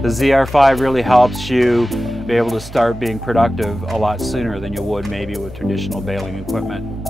The ZR5 really helps you be able to start being productive a lot sooner than you would maybe with traditional baling equipment.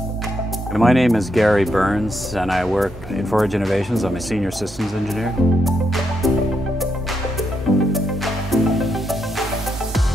My name is Gary Burns and I work in Forage Innovations. I'm a senior systems engineer.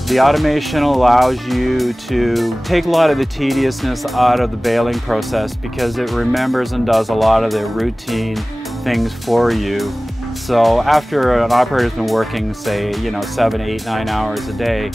The automation allows you to take a lot of the tediousness out of the baling process because it remembers and does a lot of the routine things for you. So after an operator's been working, say, you know, seven, eight, nine hours a day,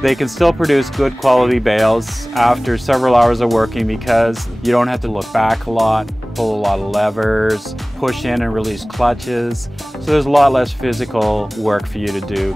they can still produce good quality bales after several hours of working because you don't have to look back a lot, pull a lot of levers, push in and release clutches. So there's a lot less physical work for you to do.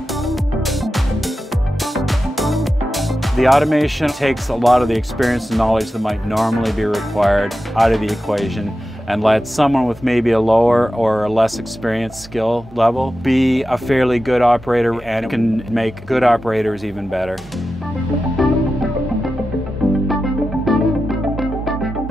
The automation takes a lot of the experience and knowledge that might normally be required out of the equation and lets someone with maybe a lower or a less experienced skill level be a fairly good operator and can make good operators even better.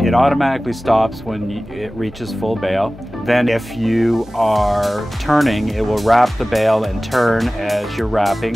It automatically stops when it reaches full bale. Then if you are turning, it will wrap the bale and turn as you're wrapping.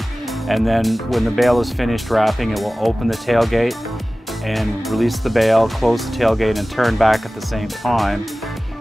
And then when the bale is finished wrapping, it will open the tailgate and release the bale, close the tailgate and turn back at the same time.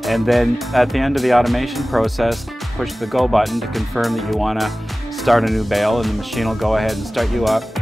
And then at the end of the automation process, push the go button to confirm that you want to start a new bale and the machine will go ahead and start you up